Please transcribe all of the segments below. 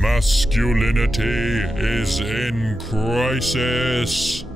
Masculinity is in crisis.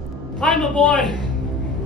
I'm a boy,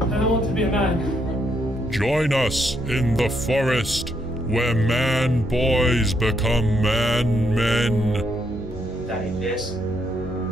and I want to be a man. Join us in the forest where man boys become man men. Danny Pearce,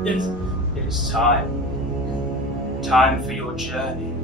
Yes. it is time. Time for your journey.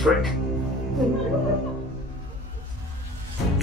Prick.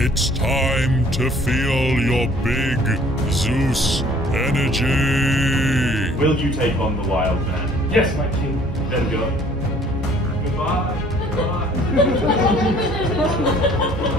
It's time to feel your big Zeus energy. Will you take on the wild man? Yes, my king. Then go. Goodbye. Goodbye.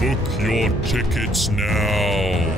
Book your tickets now.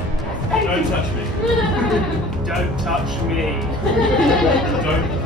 Don't touch me. Don't touch me. Don't.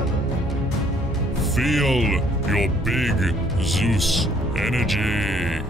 Feel your big Zeus energy.